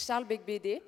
Charles Becbédé,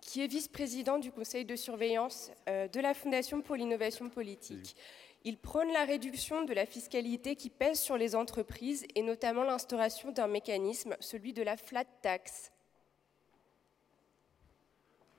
qui est vice-président du conseil de surveillance euh, de la Fondation pour l'innovation politique. Il prône la réduction de la fiscalité qui pèse sur les entreprises et notamment l'instauration d'un mécanisme, celui de la flat tax.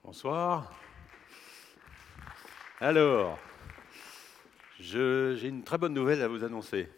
Bonsoir. Alors, j'ai une très bonne nouvelle à vous annoncer.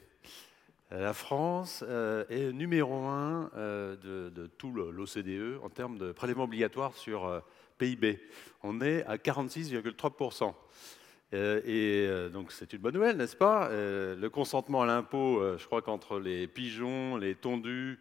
La France euh, est numéro un euh, de, tout l'OCDE en termes de prélèvement obligatoire sur euh, PIB. On est à 46,3%. et donc c'est une bonne nouvelle, n'est-ce pas? Le consentement à l'impôt, je crois qu'entre les pigeons, les tondus,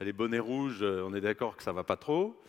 les bonnets rouges, on est d'accord que ça ne va pas trop.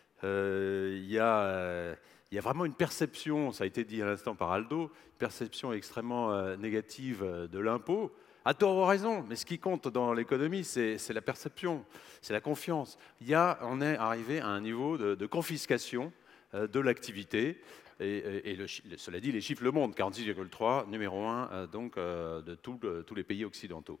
Il y a il y a vraiment une perception, ça a été dit à l'instant par Aldo, une perception extrêmement négative de l'impôt. À tort ou raison, mais ce qui compte dans l'économie, c'est la perception, c'est la confiance. Il y a, on est arrivé à un niveau de, confiscation euh, de l'activité. Et, cela dit, les chiffres le montrent, 46,3, numéro 1 donc, de tous les pays occidentaux.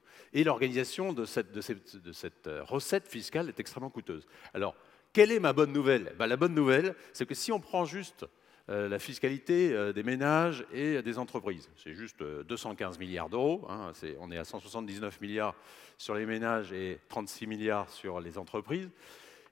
Et l'organisation de cette, recette fiscale est extrêmement coûteuse. Alors, quelle est ma bonne nouvelle? Ben, La bonne nouvelle, c'est que si on prend juste euh, la fiscalité euh, des ménages et des entreprises, c'est juste 215 euh, milliards d'euros, hein, on est à 179 milliards sur les ménages et 36 milliards sur les entreprises,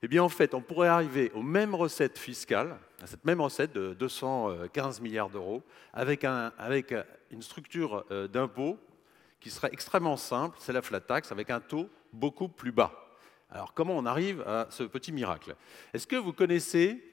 eh bien en fait, on pourrait arriver aux mêmes recettes fiscales, à cette même recette de 215 milliards d'euros, avec, avec une structure d'impôt qui serait extrêmement simple, c'est la flat tax, avec un taux beaucoup plus bas. Alors comment on arrive à ce petit miracle? Est-ce que vous connaissez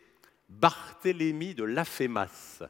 Barthélemy de Lafémas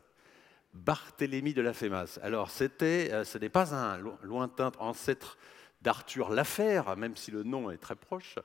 Barthélemy de Lafémas. Alors c'était, euh, ce n'est pas un lointain ancêtre d'Arthur Laffaire, même si le nom est très proche.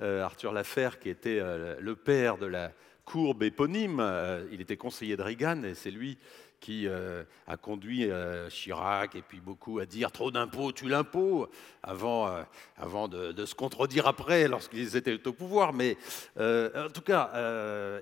Euh, Arthur Laffaire, qui était euh, le père de la courbe éponyme, il était conseiller de Reagan et c'est lui qui euh, a conduit euh, Chirac et puis beaucoup à dire trop d'impôts tue l'impôt, avant, euh, avant de, se contredire après lorsqu'ils étaient au pouvoir. Mais en tout cas,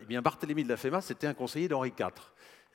eh bien Barthélemy de la FEMA, c'était un conseiller d'Henri IV.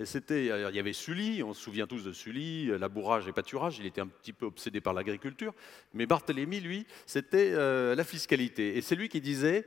C'était, il y avait Sully, on se souvient tous de Sully, labourage et pâturage, il était un petit peu obsédé par l'agriculture, mais Barthélemy, lui, c'était la fiscalité. Et c'est lui qui disait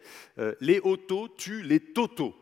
les autos tuent les totaux.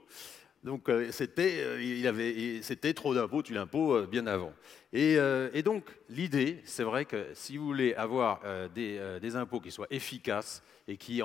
Donc euh, c'était, euh, il avait, c'était trop d'impôts, tu l'impôt euh, bien avant. Et, donc l'idée, c'est vrai que si vous voulez avoir des, impôts qui soient efficaces et qui,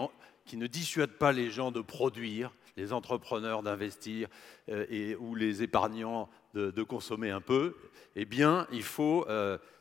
ne dissuadent pas les gens de produire, les entrepreneurs d'investir et, ou les épargnants de, de, consommer un peu, eh bien il faut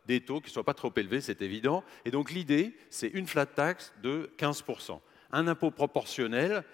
des taux qui ne soient pas trop élevés, c'est évident. Et donc l'idée, c'est une flat tax de 15% un impôt proportionnel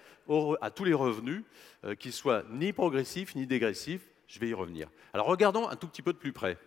à tous les revenus, euh, qui soit ni progressif ni dégressif. Je vais y revenir. Alors regardons un tout petit peu de plus près.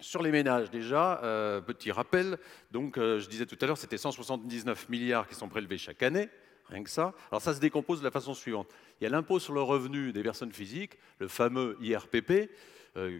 Sur les ménages, déjà, euh, petit rappel, donc euh, je disais tout à l'heure, c'était 179 milliards qui sont prélevés chaque année, rien que ça. Alors ça se décompose de la façon suivante. Il y a l'impôt sur le revenu des personnes physiques, le fameux IRPP,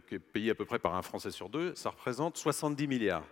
qui est payé à peu près par un Français sur deux, ça représente 70 milliards.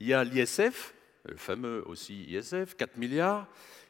Il y a l'ISF, le fameux aussi ISF, 4 milliards.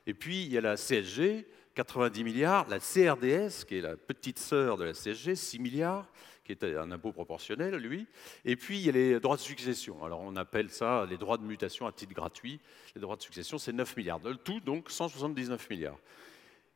Et puis, il y a la CSG, 90 milliards, la CRDS, qui est la petite sœur de la CSG, 6 milliards, qui est un impôt proportionnel, lui. Et puis, il y a les droits de succession. Alors, on appelle ça les droits de mutation à titre gratuit. Les droits de succession, c'est 9 milliards. Le tout, donc, 179 milliards.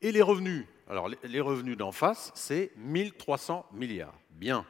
Et les revenus Alors, les revenus d'en face, c'est 1300 milliards. Bien.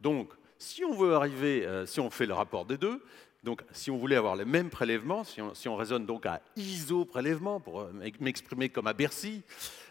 Donc, si on veut arriver, euh, si on fait le rapport des deux, donc, si on voulait avoir les mêmes prélèvements, si on, raisonne donc à iso-prélèvement, pour euh, m'exprimer comme à Bercy,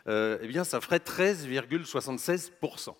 euh, eh bien, ça ferait 13,76%.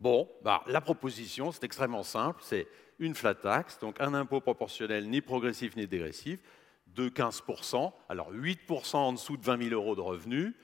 Bon, bah, la proposition, c'est extrêmement simple, c'est une flat tax, donc un impôt proportionnel ni progressif ni dégressif, de 15%, alors 8% en dessous de 20 000 euros de revenus.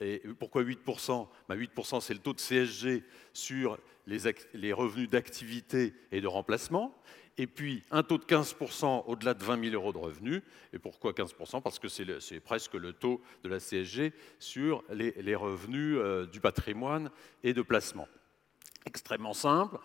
Et pourquoi 8% 8% c'est le taux de CSG sur les, les revenus d'activité et de remplacement et puis un taux de 15% au-delà de 20 000 euros de revenus. Et pourquoi 15% Parce que c'est presque le taux de la CSG sur les, revenus euh, du patrimoine et de placement. Extrêmement simple.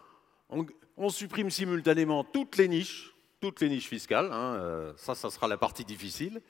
On, supprime simultanément toutes les niches, toutes les niches fiscales. Hein, euh, ça, ça sera la partie difficile.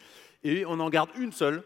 Et on en garde une seule,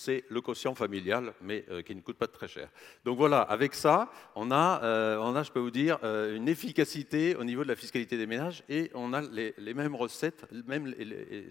c'est le quotient familial, mais euh, qui ne coûte pas très cher. Donc voilà, avec ça, on a, euh, on a je peux vous dire, euh, une efficacité au niveau de la fiscalité des ménages et on a les, mêmes recettes, même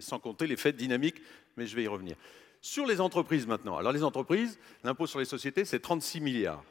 sans compter les fêtes dynamiques, mais je vais y revenir. Sur les entreprises maintenant. Alors les entreprises, l'impôt sur les sociétés, c'est 36 milliards.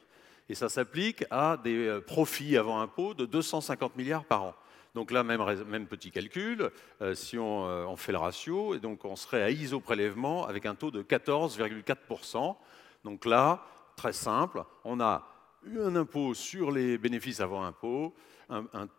Et ça s'applique à des profits avant impôt de 250 milliards par an. Donc là, même, petit calcul, euh, si on, euh, on, fait le ratio, donc on serait à ISO prélèvement avec un taux de 14,4%. Donc là, très simple, on a eu un impôt sur les bénéfices avant impôt,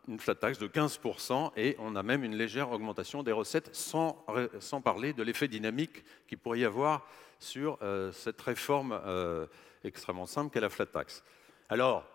une flat tax de 15%, et on a même une légère augmentation des recettes, sans, sans parler de l'effet dynamique qu'il pourrait y avoir sur euh, cette réforme euh, extrêmement simple qu'est la flat tax. Alors,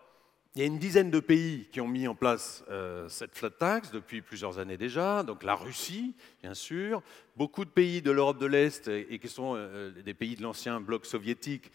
il y a une dizaine de pays qui ont mis en place euh, cette flat tax depuis plusieurs années déjà. Donc la Russie, bien sûr, beaucoup de pays de l'Europe de l'Est et qui sont des pays de l'ancien bloc soviétique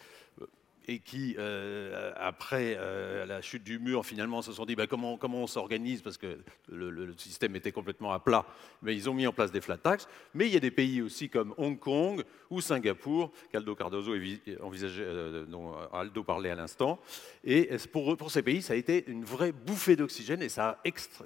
et qui, euh, après euh, la chute du mur, finalement, se sont dit bah, comment, comment, on s'organise, parce que le, système était complètement à plat. Mais ils ont mis en place des flat tax. Mais il y a des pays aussi comme Hong Kong ou Singapour, qu'Aldo Cardozo envisageait, euh, dont Aldo parlait à l'instant. Et pour, pour, ces pays, ça a été une vraie bouffée d'oxygène et ça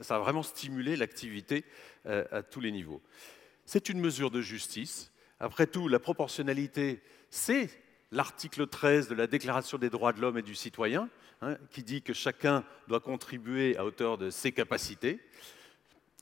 a, vraiment stimulé l'activité à tous les niveaux. C'est une mesure de justice. Après tout, la proportionnalité, c'est l'article 13 de la Déclaration des droits de l'homme et du citoyen, hein, qui dit que chacun doit contribuer à hauteur de ses capacités.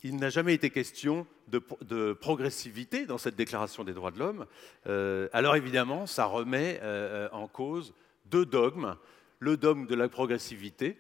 Il n'a jamais été question de, progressivité dans cette Déclaration des droits de l'homme. Euh, alors évidemment, ça remet euh, en cause deux dogmes. Le dogme de la progressivité,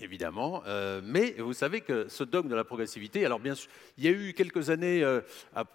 évidemment. Euh, mais vous savez que ce dogme de la progressivité, alors bien sûr, il y a eu quelques années, euh,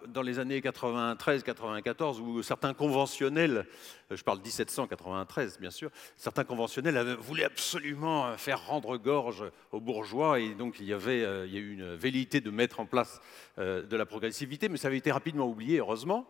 dans les années 93-94, où certains conventionnels, euh, je parle 1793 bien sûr, certains conventionnels voulaient absolument faire rendre gorge aux bourgeois, et donc il y, avait, il y a eu une velléité de mettre en place de la progressivité, mais ça avait été rapidement oublié, heureusement.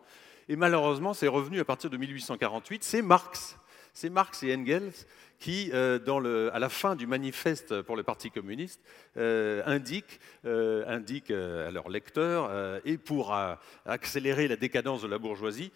Et malheureusement, c'est revenu à partir de 1848. C'est Marx, c'est Marx et Engels qui, euh, à la fin du manifeste pour le Parti communiste, euh, indiquent, euh, à leurs lecteurs, et pour accélérer la décadence de la bourgeoisie,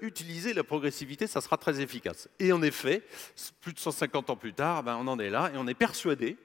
utiliser la progressivité, ça sera très efficace. Et en effet, plus de 150 ans plus tard, ben, on en est là, et on est persuadé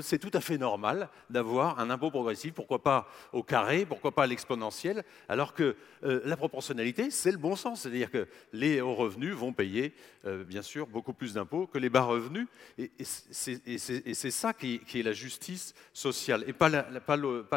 c'est tout à fait normal d'avoir un impôt progressif, pourquoi pas au carré, pourquoi pas à l'exponentiel, alors que euh, la proportionnalité, c'est le bon sens. C'est-à-dire que les hauts revenus vont payer, euh, bien sûr, beaucoup plus d'impôts que les bas revenus. Et, c'est ça qui, est la justice sociale, et pas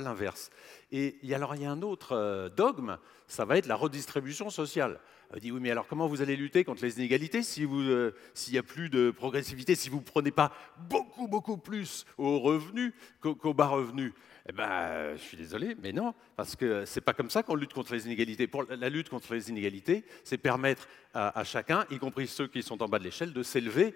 l'inverse. Et alors, il y a un autre euh, dogme, ça va être la redistribution sociale. On dit oui, mais alors comment vous allez lutter contre les inégalités euh, s'il n'y a plus de progressivité, si vous ne prenez pas beaucoup, beaucoup plus aux revenus qu'aux bas revenus eh bien, je suis désolé, mais non, parce que c'est pas comme ça qu'on lutte contre les inégalités. Pour la lutte contre les inégalités, c'est permettre à, chacun, y compris ceux qui sont en bas de l'échelle, de s'élever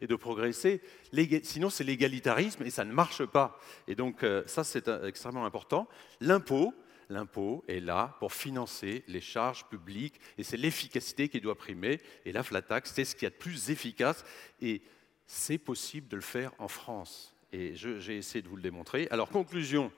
et de progresser. Sinon, c'est l'égalitarisme et ça ne marche pas. Et donc, euh, ça, c'est euh, extrêmement important. L'impôt, l'impôt est là pour financer les charges publiques et c'est l'efficacité qui doit primer. Et la flat tax, c'est ce qu'il y a de plus efficace et c'est possible de le faire en France. Et j'ai essayé de vous le démontrer. Alors, conclusion,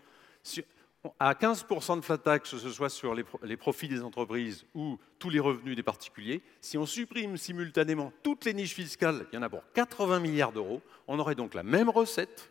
à 15% de flat tax, que ce soit sur les, profits des entreprises ou tous les revenus des particuliers, si on supprime simultanément toutes les niches fiscales, il y en a pour 80 milliards d'euros, on aurait donc la même recette,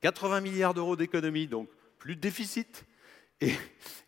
80 milliards d'euros d'économie, donc plus de déficit,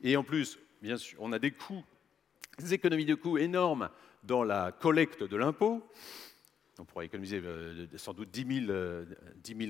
et, en plus, bien sûr, on a des économies de coûts énormes dans la collecte de l'impôt. On pourrait économiser euh, sans doute 10 000, euh,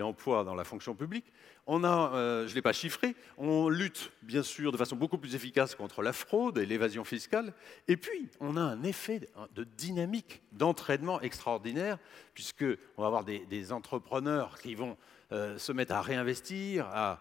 emplois dans la fonction publique. On a, euh, je ne l'ai pas chiffré, on lutte bien sûr de façon beaucoup plus efficace contre la fraude et l'évasion fiscale. Et puis, on a un effet de dynamique, d'entraînement extraordinaire, puisqu'on va avoir des, entrepreneurs qui vont se mettre à réinvestir, à,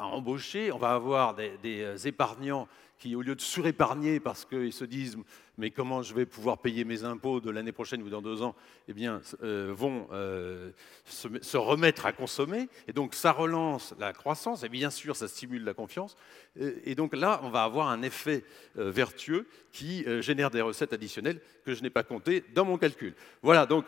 embaucher. On va avoir des, des épargnants qui, au lieu de surépargner parce qu'ils se disent mais comment je vais pouvoir payer mes impôts de l'année prochaine ou dans deux ans, eh bien, euh, vont euh, se, remettre à consommer. Et donc, ça relance la croissance, et bien sûr, ça stimule la confiance. Et, donc là, on va avoir un effet euh, vertueux qui génère des recettes additionnelles que je n'ai pas comptées dans mon calcul. Voilà, donc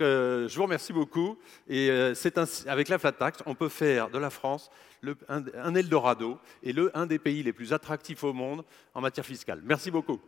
je vous remercie beaucoup. Et c'est avec la flat tax, on peut faire de la France un, Eldorado et le, un des pays les plus attractifs au monde en matière fiscale. Merci beaucoup.